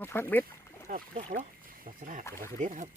มาปักเบ็ดครับได้เหรอปลาสลัดกับปลาสเด็ดครับ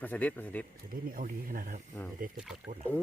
ปลาสะเด็ดปลาสะเด็ดสเด็ดนี่เอาดีขนาดครับอืมสเด็ดกับปลาป่นโอ้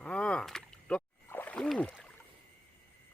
อ่าตัวอู้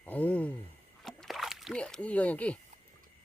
โอ้เนี่ยนี่เยอะอย่างกี้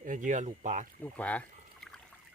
เอ่อเหยื่อลูกปลาลูกปลา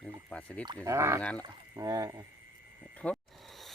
นี่ลูกปลาสลิดเนี่ยอ่าทำงานละ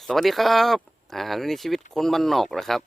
สวัสดีครับอาหารวันนี้ชีวิตคนบ้านนอกนะครับ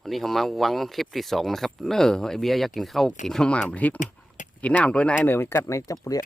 วันนี้เขามาวังคลิปที่สองนะครับ เนอไอเบียร์อยากกินข้าวกินข้าวหมาทิพ กินน้ำตัวนายเนอไม่กัดในจับเปรี้ย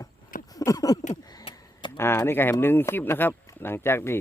อ่า นี่ก็แหมหนึ่งคลิปนะครับ หลังจากที่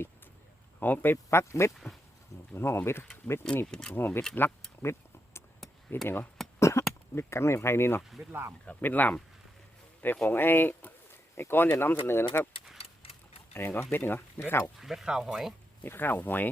เขาไปปักเบ็ดเป็นห้องของเบ็ดเบ็ดนี่เป็นห้องเบ็ดลักเบ็ดเบ็ดอย่างก็เบ็ดกันในไฟนี่เนาะเบ็ดลามครับเบ็ดลามแต่ของไอ้ไอ้ก้อนจะนำเสนอนะครับอะไรก็เบ็ดอย่างก็เบ็ดข้าวเบ็ดข่าวหอยเบ็ดข้าวหอย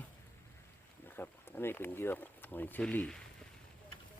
นะครับอันนี้เป็นเหยื่อหอยเชอรี่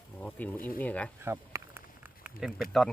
อ๋อตีนมืออิ่มเนี่ยกะเป็นเป็ดตอน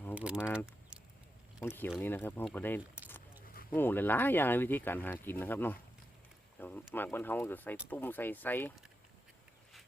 เขาก็มาคนเขียวนี่นะครับเขาก็ได้โอ้หลายๆอย่างวิธีการหากินนะครับเนาะแต่มากบ้านเขาจะใส่ตุ้มใส่ไซ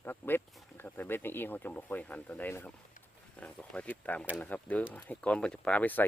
ตักเบ็ดนะครับแต่เบ็ดย่างอี้เขาจะบอกค่อยหันตัวใดนะครับก็คอยติดตามกันนะครับเดี๋ยวให้ก้อนมันจะปลาไปใส่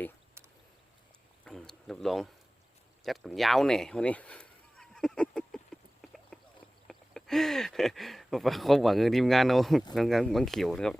รับรองจัดกันยาวแน่วันนี้ปลาครบหวังเงินทีมงานเอาทางารบางเขียวนะครับ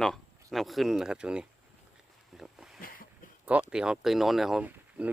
เนาะน้ำขึ้นนะครับช่วงนี้นะครับก็ที่เขาเคยนอนเนี่ยเขา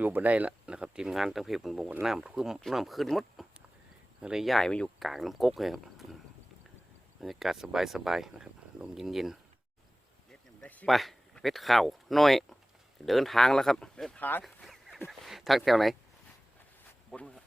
อยู่บ่ได้ละนะครับทีมงานตั้งเพจมันบอกว่าน้ำขึ้นน้ำขึ้นหมดก็เลยย้ายมาอยู่กลางน้ำก๊กเลยครับอืมบรรยากาศสบายๆนะครับลมเย็นๆไปเป็ดข้าวน้อย เดินทางแล้วครับ เดินทางทักแถวไหนบนครับ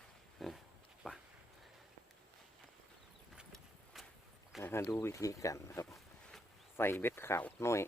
นะฮะดูวิธีการนะครับ ใส่เบ็ดข้าวน้อย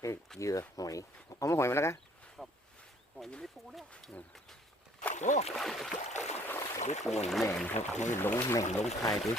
เอ้ยเหยื่อหอย เอามาหอยมาแล้วกันหอยอยู่ในตู้เนี่ยอืมโอ้เล็ดมวนแหน่งครับไม่ลงแหน่งลงทายด้วย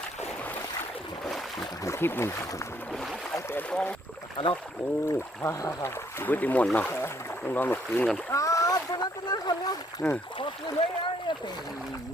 หันทิพย์หนึงครับไอแปดกองเอาเนาะโอ้อ่าเบิดอีมวนเนาะต้องรอมาคืนกันอ่าตัวนั้นตัวนั้นคนเนาะอืมขอคืนเลยไอ้เนี่ยเต็ม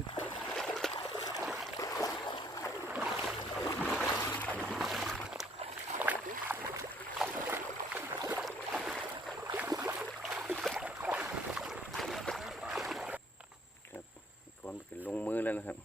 ก่อนไปลงมือแล้วนะครับ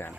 ดูวิธีการ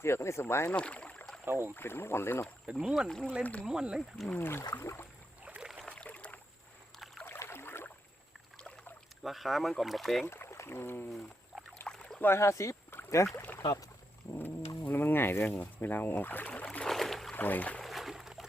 เจือกนี่สบายเนาะครับผมเป็นม่วนเลยเนาะเป็นม้วนเล่นเป็นม้วนเลยอืมราคามันก่อนมาเป้งอืมร้อยห้าสิบโอ้แล้วมันง่ายด้วยเหรอเวลาเอาออกปล่อย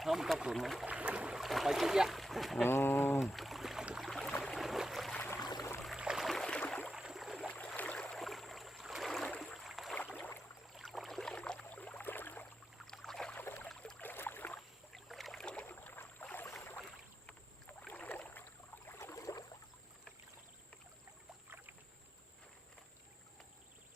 เท่ามันต้องตุนนะเอาไปเยอะอ๋อ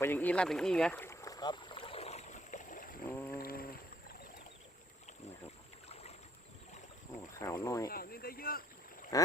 ไปอย่างอี้ลาดอย่างอี้ไงครับอืมนี่ครับโอ้ข่าวน้อยนี่ได้เยอะฮะ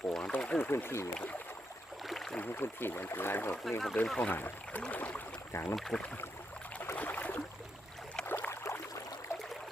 โอ้ต้องพุ่งพื้นที่นะครับต้องพุ่งพื้นที่อันตรายเขานี่เขาเดินเข้าหากลางน้ำพุ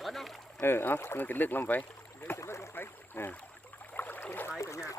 แล้วเนาะเออเอามันจะลึกลงไปเดี๋ยวจะเลิกแล้วไปอ่า คนขายกันยาก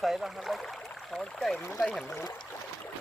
ใส่แล้วครับเขาใจมันได้เห็นไหม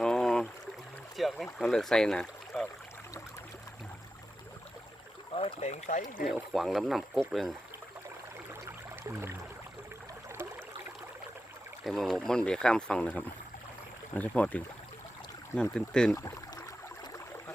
อ๋อเชือกนี่เราเลิกใส่นะเอาเต่งไซส์นี่เอาขวางลำน้ำกกเลยนะแต่มันมันเบียข้ามฝั่งนะครับเอาเฉพาะติน้ำตื้นม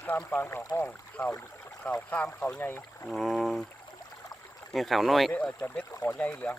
ข้ามปางเขาห้องเขาเขาข้ามเขาใหญ่อ๋อนี่เขาวน้อยเออจะเบ็ดขอใหญ่เหลือง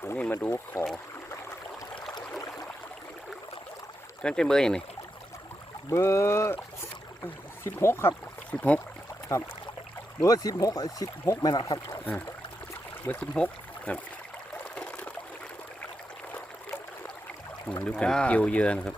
วันนี่มาดูขอท่านเจ้เบอร์อย่างไรเบอร์สิบหกครับสิบหกครับ เบอร์สิบหกสิบหกไหมนะครับเบอร์สิบหกครับดูการเกี่ยวเยือนครับ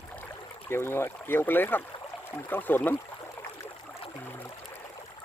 เกี่ยวเงี้ยเกี่ยวไปเลยครับไม่ต้องสนมัน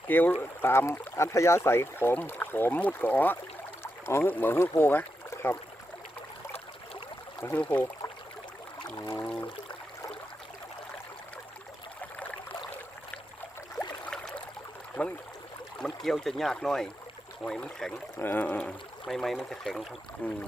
เกี่ยวตามอัธยาศัยหอมหอมมุดก่ออ๋อเหมือนฮึ่งโพกะครับมันคือโพอ๋อมันมันเกี่ยวจะยากหน่อยหอยมันแข็งเออเออเออไม่ไม่มันจะแข็งครับ อืม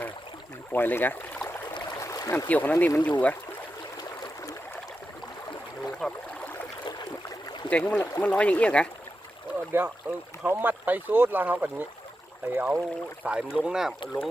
นะปล่อยเลยกะ น้ำเกี่ยวขนาดนี้มันอยู่กะดูครับใจคือมันมันลอยอย่างเอี้ยกะเออเดี๋ยวเออเขามัดไปสูดแล้วเขากันนี้ไปเอาสายมันลงน้ำลง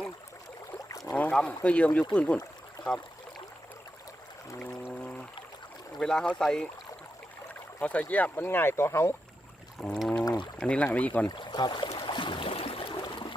อ๋อกำคือเยื่อมอยู่พื้นพุ่นครับอืมเวลาเขาใส่เขาใส่เยียบมันง่ายตัวเขาอ๋ออันนี้ละไปอีกก่อน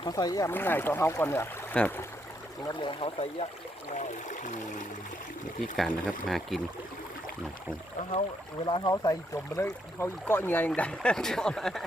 เขาใส่เยียบมันง่ายตัวเขาก่อนเนี่ยครับนั่นเลยเขาใส่เยียบง่ายอืม วิธีการนะครับหากินอืมแล้วเขาเวลาเขาใส่จมไปเลยเขาอีกเกาะเหงื่ออย่างใด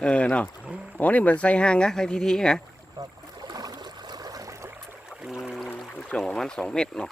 เออเนาะอ๋อนี่มันใส่ห่างกะใส่ทีทีกะครับอืมช่วงประมาณสองเมตรเนาะ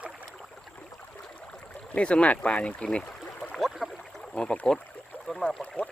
นี่ส่วนมากปลาอย่างกินนี่ปรากฏครับอ๋อปลากดส่วนมากปรากฏ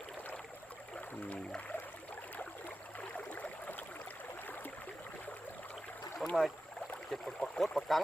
อืมส่วนมากเจ็บปรากฏปรากกัง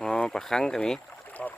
อ๋อปลาคังก็มีครับ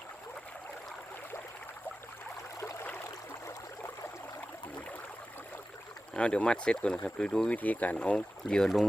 เอาเดี๋ยวมัดเสร็จก่อนนะครับดูดูวิธีการเอาเหยื่อลง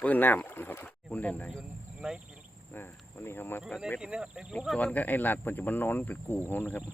ปื้นน้ำนะครับคุณเด่นไหนอยู่ในกินอ่าวันนี้เขามาอยู่ปักในเบ็ดกินเนี่ยไอ้ไอ้ลูกตอนก็ไอ้หลาดปัจจุบันนอนเป็นกูเขานะครับ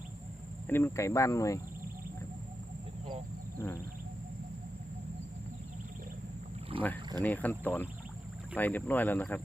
อันนี้มันไก่บ้านหน่อยอ่ามาตอนนี้ขั้นตอนไฟเรียบร้อยแล้วนะครับ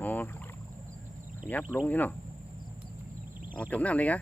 อ๋อยับลงนี่เนาะอ๋อจมน้ำเลยกะ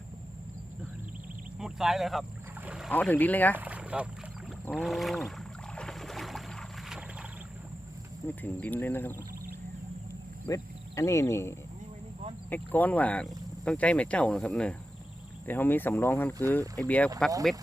มุดซ้ายเลยครับ อ๋อถึงดินเลยกะครับอ๋อไม่ถึงดินเลยนะครับเบ็ดอันนี้นี่นี่ไว้นี่ก่อนไอ้ก้อนว่าต้องใจแม่เจ้านะครับเนี่ยแต่เขามีสำรองท่านคือไอ้เบียร์ปักเบ็ด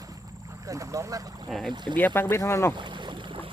เกิดกับน้องนะอ่าไอ้เบียร์ปักเบ็ดเท่านั้นเนาะ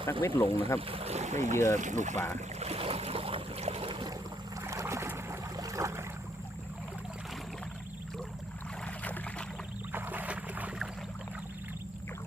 ปักเบ็ดหลงนะครับได้เหยื่อลูกป่า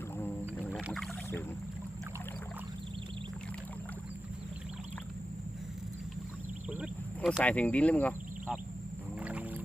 อืมนี่นะครับเสริม ก็ใส่ถึงดินเลยมั้งก็ครับอืม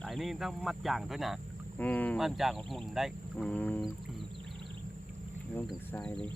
สายนี่ต้องมัดจ่างด้วยนะ อืมมัดจ่างของหุ่นได้อืม ไม่ต้องถึงทรายเลย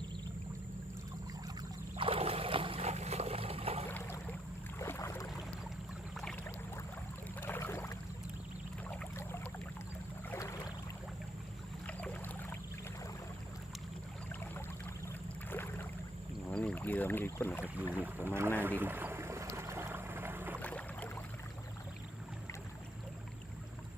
อ๋อ นี่ เหยื่อมันนะครับอยู่ประมาณหน้าดิน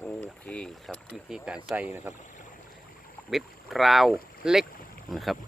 โอเคครับวิธีการใส่นะครับบ็ดราวเล็กนะครับ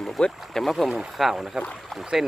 บเบ็ดจะมาเพิ่มข้าวนะครับถึงเส้น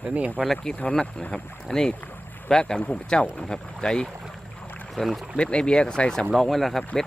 แล้วนี่ภารกิจเท่านักนะครับ อันนี้พระกันผู้เจ้านะครับ ใจส่วนเบ็ดไอเบียก็ใส่สำรองไว้แล้วครับเบ็ด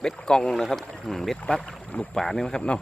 เบ็ดกองนะครับเบ็ดปักลูกป่านี่นะครับเนาะ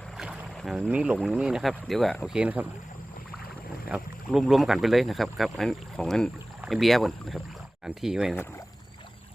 อ่ามีหลงนี่นะครับ เดี๋ยวก็โอเคนะครับเอารวมๆกันไปเลยนะครับครับอันของอันไอเบียบนนะครับสถานที่ไว้นะครับ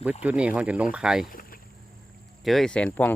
เบึดจุดนี้เขาจะลงไข่เจอไอแสนป่อง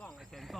ต้องไอ้แสนต้อง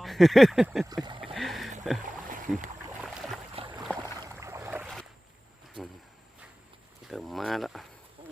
เติมมาแล้วโอ้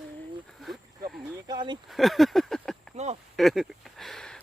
เกับหมีก้านี่เนาะ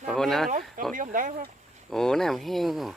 ขอบคุณนะกำเลียมได้ปะโอ้น้ำแห้งเนาะ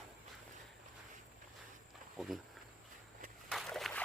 ผม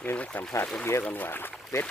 เรียนสัมผัสไอ้เบียร์ก่อนว่าเบ็ด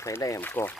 ใส่ได้หำกอก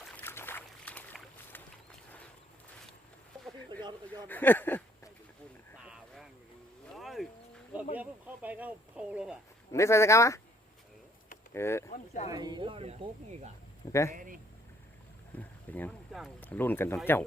กระย อนกระยอนก็เบี้ยปุ๊บเข้าไปก็โผล่ลงอะนี่ใส่สกาวะเออมันจังรอดปุ๊บนี่ก่ะโอเคแกนี่เป็นยังมันจังรุ่นกันตอนเจ้า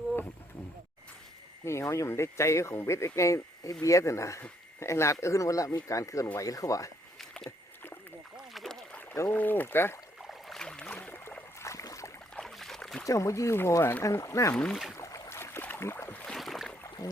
นี่เขาอยู่ได้ใจของเบ็ดไอ้ไงไอ้เบียร์แต่นะไอ้ลาดอื่นวันละมีการเคลื่อนไหวแล้ววะโอ้กะเจ้ามายื้อพออะอันหน้ามันโอ้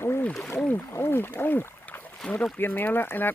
โอ้โอ้โอ้โอ้ เราต้องเปลี่ยนแนวแล้วไอ้ลาด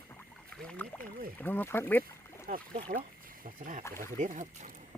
นิดเว้ยเรามาปักเบ็ดครับต้องเหรอมาสลากกับมาเสด็จครับ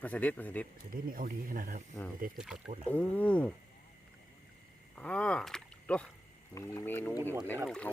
ปลาสลิดปลาสลิดเสด็จนี่เอาดีขนาดครับอืมเสด็จกับปลาก้นโอ้อ่าตัวมีเมนูหมดแล้วเขา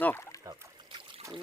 เนาะโอ้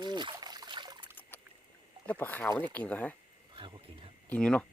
แล้วปลาขาวมันจะกินก่อนฮะข้าวก็กินครับ กินอยู่เนาะ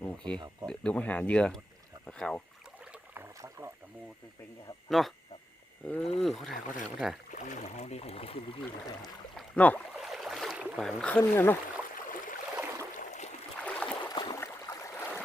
โอเคเดี๋ยวเดี๋ยวมาหาเหยื่อปลาขาวปักเลาะตะมูเป็นๆครับเออเขาถ่ายเขาถ่ายเขาถ่ายนี่ของเขาดีเขาจะได้ขึ้นไปยืดครับปลามันขึ้นกันเนาะ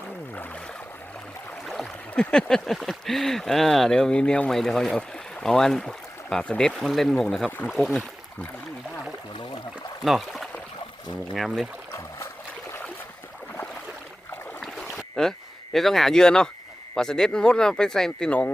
อืมอ่าเดี๋ยวมีแนวใหม่เดี๋ยวเขาจะเอาเอาอันปลาสเด็ดมันเล่นหมกนะครับ มันกุ๊กนี่มีห้าหกกิโลนะครับหมกงามเลยเออเดี๋ยวต้องหาเหยื่อเนาะปลาสเด็ดมดเราไปใส่ตีหนอง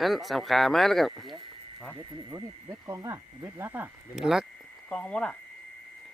อันสามขามาแล้วก็เบ็ดนี่โอ้นี่เบ็ดกองอะเบ็ดลักอะลักกองหมดอะ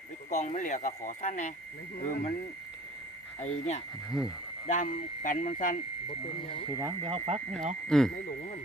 เบ็ดกองมันเหลือกับขอสั้นไงเออมันไอเนี่ยอืมดำกันมันสั้นบ่เป็นหยังคือนะเดี๋ยวเขาปักนี่เอาอืมไม่หลงมัน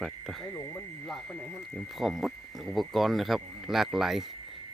ปัดต่อไม่หลงมันหลากไปไหนมันเตรียมพร้อมหมดอุปกรณ์นะครับ หลากหลาย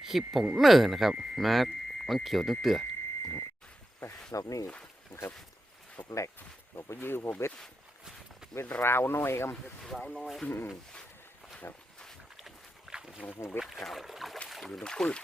คลิปผงเนอร์นะครับมาวังเขียวตั้งเตือไปรอบนี้นะครับรอบแรกเราไปยื้อพวกเบ็ด เบ็ดราวน้อยครับราวน้อยอืมครับลงหงเบ็ดขาวอยู่ตรงปืด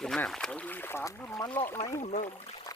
ยืนน้เขาดีปามถ้ามันเลาะไหนเนิ่ม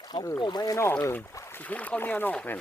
เขาเออโก้ไม่เนาะำเออทิ้งเขาเนี่ยเนาะแม่น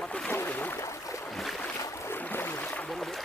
มาเป็นต้นเลยนะบนเบ็ด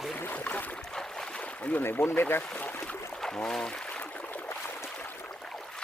เบ็ดเบ็ดจับมันอยู่ไหนบนเบ็ดกันอ๋อ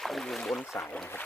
มันอยู่บนเสานะครับ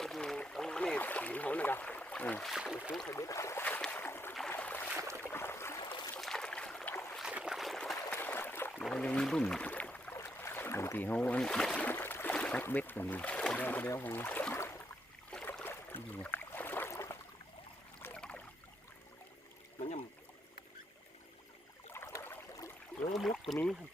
เขาอยู่ตรงนี้สีเขาเนี่ยกะอืมซื้อเขาเบ็ดมันยังมีรุ่น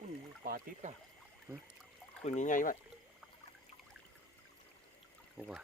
บางทีเขาอันชักเบ็ดกันนี่เดียวเดียวของนี่ไงมันยังเดี๋ยวมุกตัวนี้อืมมุกเป็นลายลังมดตรงนี้มันได้หมว่าดเลตัวยน้อยอืมอุ้ยปลาติดอะหึตัวนี้ไงวะโอ้ว่ะ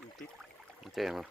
มันติดมันเจ๋งเหรอ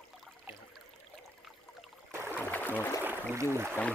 โอ้มันยุ่งจัง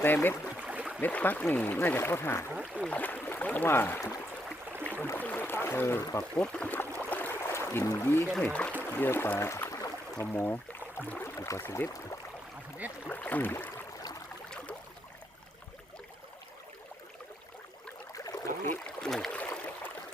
แต่เบ็ดเบ็ดปักนี่น่าจะเข้าท่าฮะอืมเพราะว่าเออปลากดกินดีเฮ้ยเยอะปลาปลาหมอปลาสลิดเอาเสด็จอืม โอเค อืม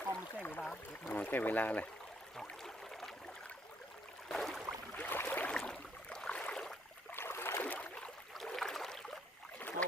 พอมันใช้เวลา อ๋อ ใช้เวลาเลยเขา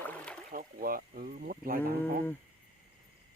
เขากลัวเออมดลายลังเขาอืม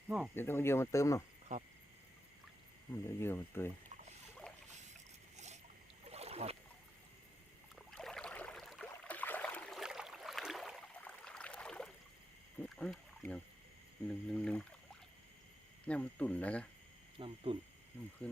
เนาะเดี๋ยวต้องเอาเหยื่อมาเติมเนาะครับอืมเดี๋ยวเหยื่อมาเติมครับอืมยังหนึ่งหนึ่งหนึ่งเนี่ยมันตุ่นนะครับน้ำตุ่น น้ำขึ้น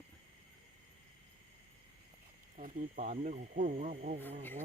ตอนที่ปามเนี่ยโอ้โหโอ้โหโอ้โห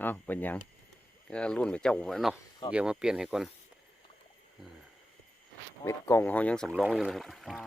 อ้าวเป็นหยังก็รุ่นไปเจ้าเนาะครับเหยื่อมาเปลี่ยนให้ก่อนอืมเม็ดกองเขายังสำรองอยู่เลยครับปลา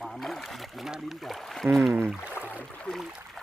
ปลามันอยู่ที่หน้าดินจ้ะอืมปลามันขึ้น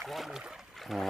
รอบเลยเอา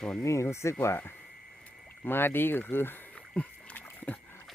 ตอนนี้รู้สึกว่า มาดีก็คือ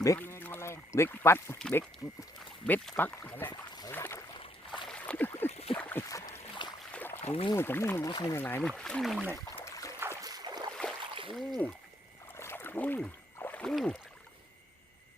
เบ็กแมลงแมลงเบ็กปัด เบ็ก เบ็ดปักนั่นแหละโอ้แต่นี่มันใช่หลายๆเลยนี่แหละโอ้โอ้โอ้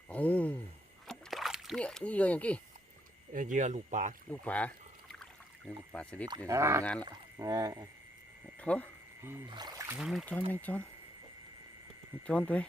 โอ้เนี่ยนี่เหยอะอย่างกี้เออเหยื่อลูกปลาลูกฝาลูกฝาสลิดเดี๋ยวอ่าทำงานละอ๋อเถอะไม่จอนไม่จอนไม่จอนตัวเอง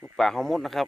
ลูกป่าเขาหมดนะครับ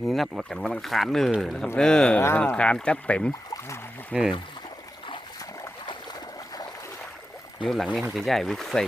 นี่นัดมากันวันอังคารเนอนะครับเนอวันอังคารจัดเต็มเออเดี๋ยวหลังนี้เขาจะย้ายไปใส่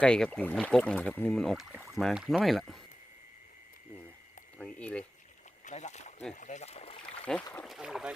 ใกล้กับนี่น้ำก๊กนะครับนี่มันออกมาน้อยละนี่นะมันอีเลยได้ละเอ๊ะได้ละเอ๊ะอันนี้ได้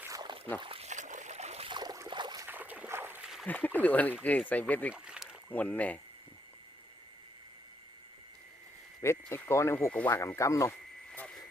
หรือว่านี่คือใส่เบ็ดไปหมุนแน่เบ็ดไอ้ก้อนนี่พวกก็ว่ากันกำเนาะ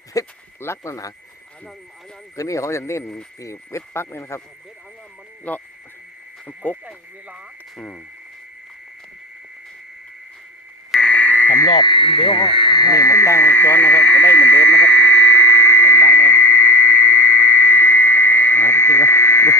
เบ็ดลักนั่นนะอันนั้นอันนั้นคือนี่เขาจะเน้นที่เบ็ดปักนี่นะครับเบ็ดอันนั้นมันเลาะน้ำก๊กใช้เวลาอืมทำรอบเดี๋ยวนี่มาตั้งจอนนะครับก็ได้เหมือนเดิมนะครับอย่างดังเลยมาจริงๆนะดู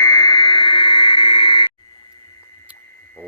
โอ้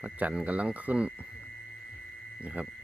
พระจันทร์กำลังขึ้นนะครับอืม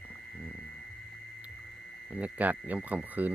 บรรยากาศยามค่ำคืน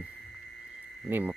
นี่มา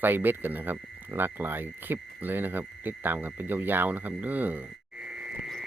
ใส่เบ็ดกันนะครับ หลากหลายคลิปเลยนะครับ ติดตามกันเป็นยาวๆนะครับเด้อ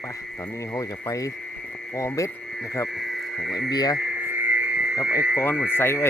ไปตอนนี้เขาจะไปออมเบ็ดนะครับของไอเบียร์ครับไอ้ก้อนมันใส่ไว้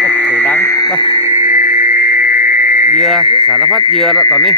โอ้เยงดังไปเหยื่อสารพัดเยื่อแล้วตอนนี้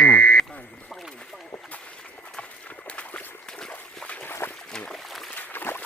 อืม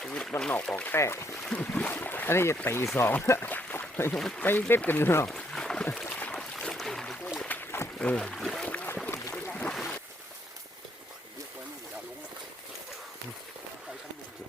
ชีวิต มันนอกของแต่อันนี้จะตีสองยังไปเบ็ดกันอยู่เนาะเออ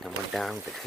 ธรรมดาแต่เ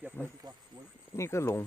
ก็บไปดีกว่าโอ้ยนี่ก็ลง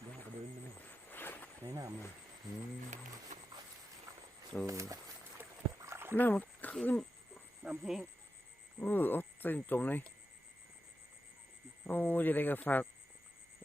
เดี๋ยวเราเดินไปเลยในน้ำเลยอืมเออหน้ามันขึ้นน้ำแห้ง เออเอาใส่จมเลยโอ้จะได้ก็ฝาก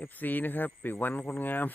FC นะครับ ปีวันคนงาม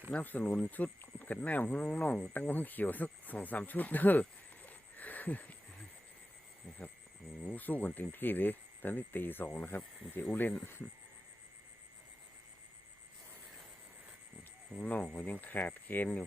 สนับสนุนชุดกันน้ำของน้องๆตั้งวังเขียวสักสองสามชุดเด้อนะครับโอ้สู้กันเต็มที่เลยตอนนี้ตีสองนะครับจะอู้เล่นน้องยังขาดเกณฑ์อยู่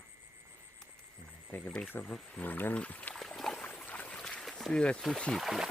แต่ก็ได้สักพักหนึ่งนั้นเสื้อชูชีพอีก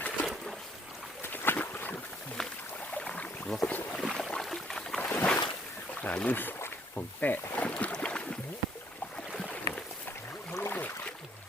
เนาะขาลุยผมแตะ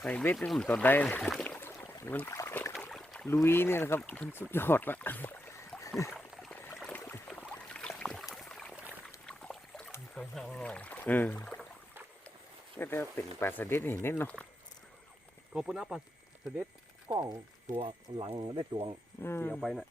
ใส่เบ็ดนี่ผมตอนได้เลยมันลุยเนี่ยนะครับ มันสุดยอดละใส่ห่างหน่อยเออก็จะเป็นปลาสลิดนี่เน้นเนาะก็ปุ่นอัปเสด็จกล้องตัวหลังได้ตัวอืมเดียวไปน่ะ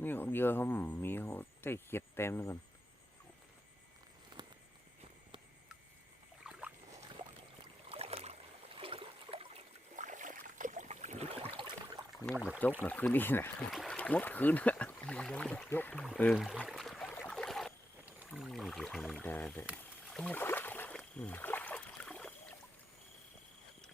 นี่เยอะเขามีเขาใจเขียดเต็มเลยก่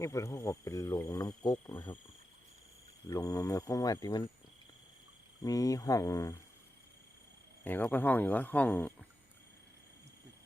นนี่มาจกนะคืนนี้นะงดคืนยังยกเออนี่คือธรรมดาเลยอืมนี่เป็นห้องว่าเป็นโรงน้ำก๊กนะครับโรงน้ำมันคงว่าที่มันมีห้องไหนก็เป็นห้องอยู่ว่าห้อง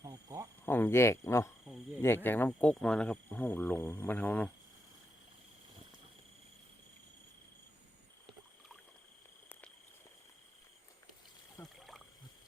ห้องเกาะห้องแยกเนาะห้องแยกจากน้ำก๊กมานะครับ ห้องหลงบ้านเฮาเนาะ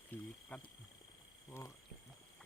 สีกันโอ้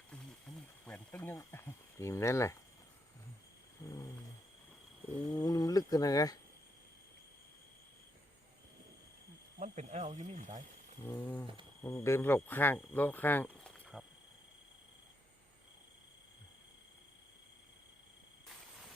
อันนี้แหวนตึ้งยัง ทีมนั่นแหละอืมโอ้นี่มันลึกกันนะกะ มันเป็นอ้าวอยู่นี่ได้อืมต้องเดินหลบข้างรอบข้างครับ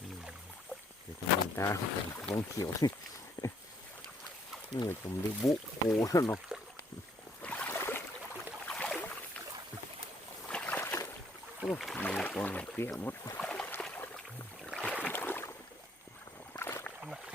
อืมเดี๋ยวธรรมดาของวังเขียวนี่นี่ผมได้บุโอ้แล้วเนาะโอ้มีกองเปียกหมด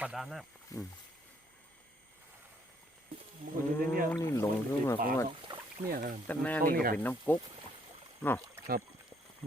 ปลาดาน้อืมำ มันก็อยู่ในเนี่ยโอ้นี่หลงขึ้นมาเพราะว่า เนี่ยครับด้านหน้านี่ก็เป็นน้ำก๊ก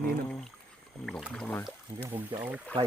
นี่นะอ๋อหลงเข้ามาเดี๋ยวผมจะเอาใส่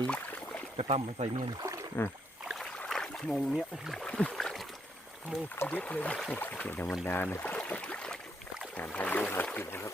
กระตั้มมาใส่เนี่ยนี่อืมมงเนี้ยมงชีวิตเลยโอ้เป็นธรรมดานะการทำเรื่องหากินนะครับ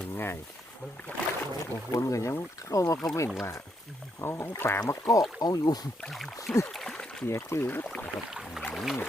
ยังไงมันบางคนก็ยังเข้ามาคอมเมนต์ว่าเอาเอาป่ามาเกาะเอาอยู่ เสียชื่อนะครับอืม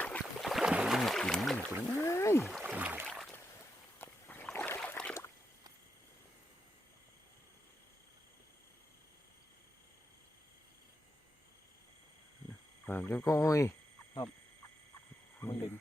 เอามากินจังได้อืมฝากเจ้าก้อยมันด่น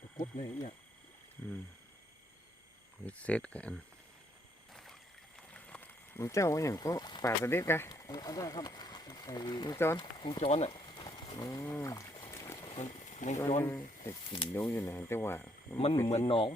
ตะกุดเลยเนี่ยอืมเซ็ตกันมึงเจ้าอย่างก็ป่าสะเด็ดกะเอาเอาได้ครับ งจอนวงจรอะอืมวงจจอรนแต่กินเร็วอยู่นะแต่ว่า มัมันเหมือนหนอง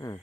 อืม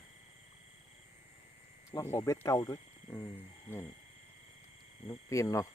แล้วขอเบ็ดเก่าด้วย อืมนั่นนุกเปลี่ยนเนาะ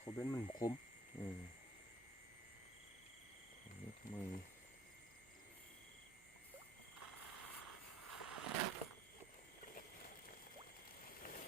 ขอเบ็ดมันคม อืมนุกมือ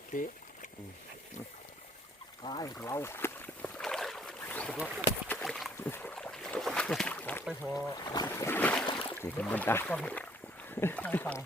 เป๊ะตายเรา รับไปพอนี่ก็มันตาข้างฝั่ง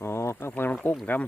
อ๋อข้างฟังน้องกุ้งครับ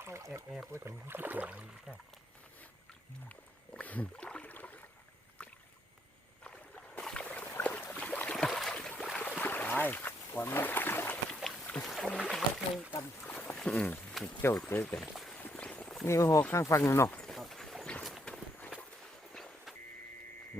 เข้าแอบแอบไว้แต่มันก็เกี่ยวแค่ตายวันนี้ต้องมีใช้ใช้กันอืมเจ้าเจอกันนี่ก็พอข้างฟังอยู่เนาะ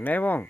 ครับไหนบ้อง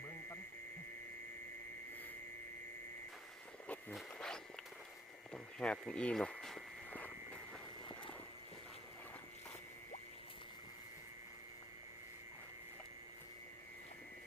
เบิ่งกันหาถึงอีเนาะ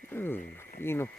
เอออีเนาะ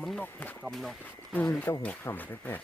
มันนอกเห็ดกำเนาะอืมเจ้าหัวขำแท้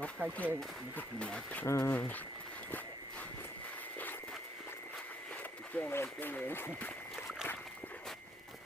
นอกไข่เท่งมันจะกินนะๆเออ เจ้งเลยเจ้งเลย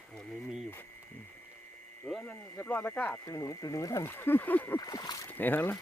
โอ้นี่มีอยู่ เออ นั่นเรียบร้อยแล้วก้าตื่นหนูตื่นหนูท่านไหนฮะล่ะ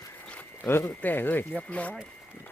เออ แต่เฮ้ยเรียบร้อย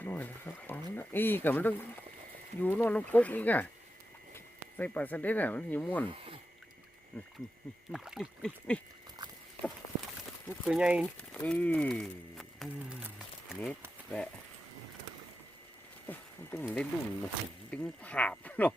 น้อยนะครับอ๋อแล้วอีกับมันต้องอยู่โนอนน้ำกุ๊กอีกอะใส่ปลาสะเด็ดอะมันอยู่ม่วนลูกตัวใหญ่อือนี่แหละ มันต้งได้ดุนดึงผาบเนาะ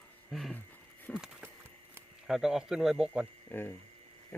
เราต้องเอาขึ้นไว้บกก่อน เออ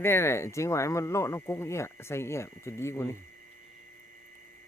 นี่แหละจริงว่ามันโลดน้ำกุ๊กเนี่ยใส่เนี่ยจะดีกว่านี้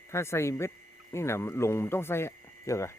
ถ้าใส่เบ็ดนี่นะลงมันต้องใส่อะเกี่ยวกับ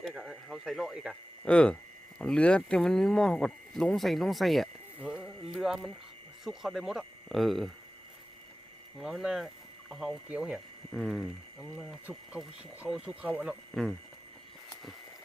เอ๊ะกะเขาใส่โลอีกอะเออเอาเรือแต่มันมีหม้อก็ลงใส่ลงใส่อะเออเรือมันสุกเขาได้หมดอะ เออเอาหน้าเอาเกี้ยวเหี้ยอืมเอาหน้าสุกเขาสุกเขาสุกเขาอันเนาะ อืม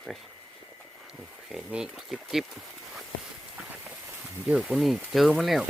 ไปโอเคนี่จิบจิบเยอะกว่านี้เจอมาแล้ว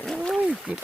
โอ้ยจิบ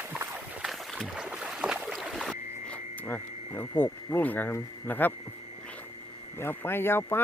มาเดี๋ยวพวกรุ่นกันนะครับยาวไปยาวไป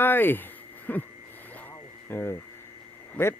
เออเบ็ด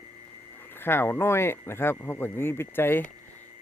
ข้าวน้อยนะครับเขาก็ดีไปใจ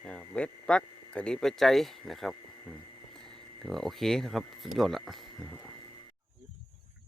อ่าเบ็ดปักก็ดีไปใจนะครับอืมถือว่าโอเคนะครับสุดยอดละ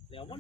เดี๋ยวมัน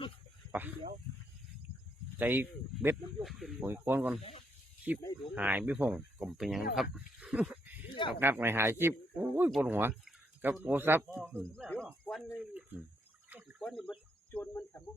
ใจเบ็ดโอยก้อนก่อนคลิปหายไปพงก็เป็นอย่างนั้นครับเอากัดไม่หายคลิปโอ้ยปวดหัวกับโทรศัพท์อืมวันนึงอืมวันนี้มันชวนมันสมุก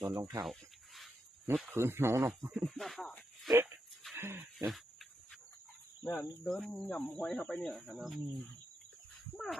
จนรองเท้ามุดขืนหนาวเนาะ เนี่ยเดินหย่ำหอยเข้าไปเนี่ยขนาดมา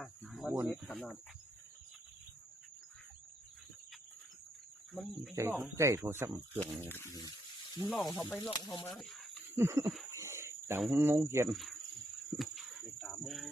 มันอ้วนเล็กขนาดมันใจล่องใจโทรศัพท์เครื่องนี่นะครับอืมมันล่องเข้าไปล่องเข้ามาต่างหงงงเขียนในสามโมง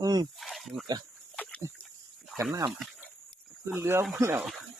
อืมนี่ก็กันน้ำขึ้นเรือมาแล้วเ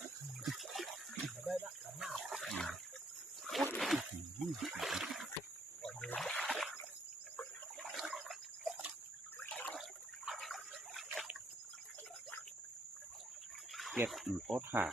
ผ่า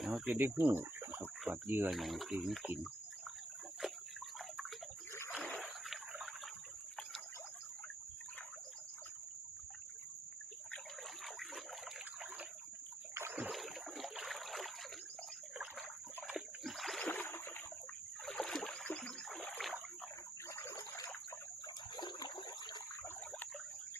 เราจะได้หู้กับปัดเยื่ออย่างกินกิน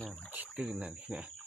น่าตื่นนะเนี่ย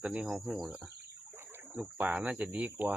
เหยื่อตัวนี้เขาหูแล้วลูกป่าน่าจะดีกว่า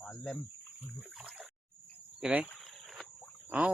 ปลาเล่มยังไงเอา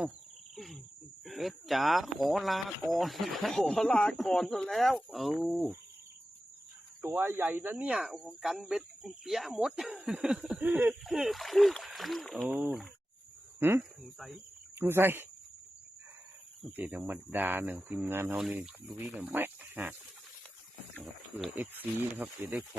เอ็ดจ๋าขอลาก่อนโอ้ลาก่อนซะแล้วเอาตัวใหญ่นะเนี่ยโอ้โหกันเบ็ดเสียหมดเอาหูใสดูใส่เป็นธรรมดาหนึ่งทีมงานเขานี่ลุยกันไม่หัก นะครับเพื่อเอฟซีนะครับจะได้โค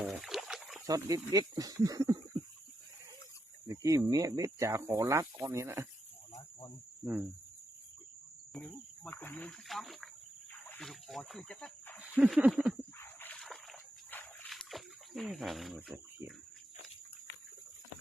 ช็อตดิบดิบเมื่อกี้เมียเบ็ดจ๋าขอลาก่อนนี่นะขอลาก่อนอืมหนึ่งมาตุ่มเงินสักคำเดี๋ยวขอชื่อจะตัดนี่ค่ะมันจะเขียน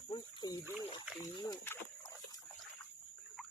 อุ้ยตีดีเอาตี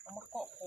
เอามาเกาะโค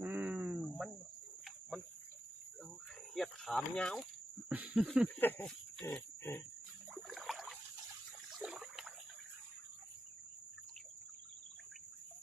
อืมมันมันเอาเครียดขามนยาว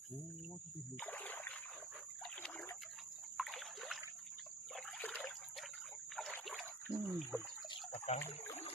โอ้ที่ดูอืมกระตัง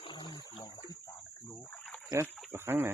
ต้องมีตัวที่สามกิโลเอ๊ะครั้งไหน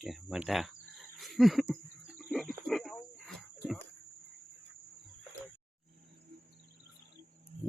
เดี๋ยวมันได้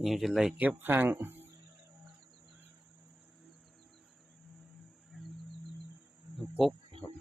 นี่จะไล่ เก็บข้างกุ๊กครับ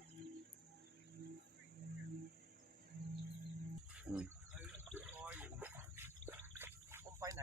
ผมไปไหน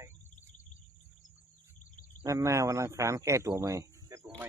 นั่นหน้าวันอังคารแก้ตัวใหม่แกตัวใหม่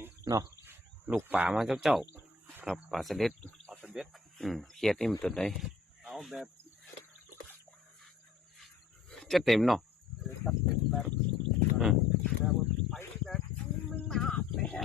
ลูกป่ามาเจ้าเจ้าๆครับป่าเสด็จปลาสเด็ดอืมเครียดนี่มันตัวไหนเอาแบบจะเต็มเนาะ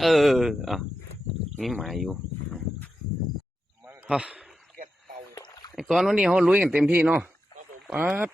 เอออะนี่หมายอยู่ฮะเก็ดเป่าไอ้ก้อนวันนี้เขาลุยกันเต็มที่เนาะครับผมป๊าด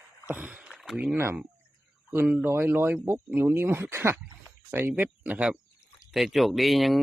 ลุยน้ำขึ้นดอยลอยบุกอยู่นี่หมดค่ะ ใส่เบ็ดนะครับ แต่โจกดียัง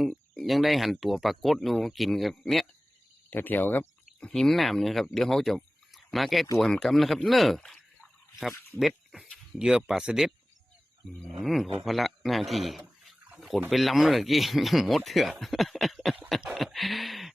ยังได้หันตัวปลากดดูกินกับเนี้ยแถวๆครับ หิมน้ำเนี่ยครับ เดี๋ยวเขาจะมาแก้ตัวห้มันกำนะครับ เนอครับ เบ็ดเยื่อปลาเสด็ จอืมพอพละหน้าที่ขนไปล้ำเลยเมื่อกี้ยังหมดเถอะ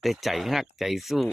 แต่ใจฮักใจสู้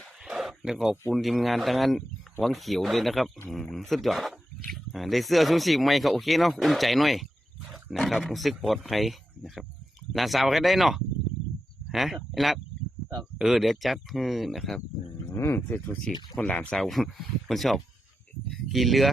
แล้วขอบคุณทีมงานทางนั้นหวังเขียวเลยนะครับอืมสุดยอดอ่าได้เสื้อชูชีพใหม่ก็โอเคเนาะอุ่นใจหน่อยนะครับรู้สึกปลอดภัยนะครับหนาสาวใครได้เนาะฮะไอ้นัดเออเดี๋ยวจัดให้นะครับอืมเสื้อชูชีพคนหลานสาวคนชอบขี่เรือ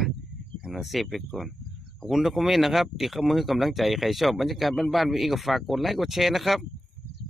อันนั้นเซฟไปก่อน ขอบคุณทุกคอมเมนต์นะครับที่เข้ามาให้กำลังใจใครชอบบรรยากาศบ้านๆวิอีก็ฝากกดไลค์กดแชร์นะครับ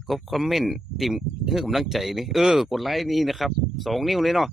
กดคอมเมนต์ติมให้กำลังใจนี่เออกดไลค์นี่นะครับสองนิ้วเลยเนาะ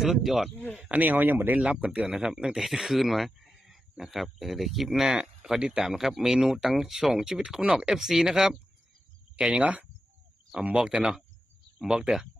สุดยอด อันนี้เขายังไม่ได้รับกันเตือนนะครับ ตั้งแต่คืนมานะครับเดี๋ยวคลิปหน้าคอยติดตามนะครับ เมนูตั้งช่องชีวิตคนนอก FC นะครับ แกยังก็อ๋อบอกแต่เนาะบอกแต่บอกเรื่อ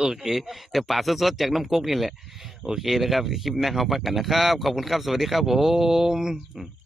โอเคแต่ป่าสดๆจากน้ำกุ๊กนี่แหละ โอเคนะครับ คลิปหน้าเขาพักกันนะครับ ขอบคุณครับ สวัสดีครับผม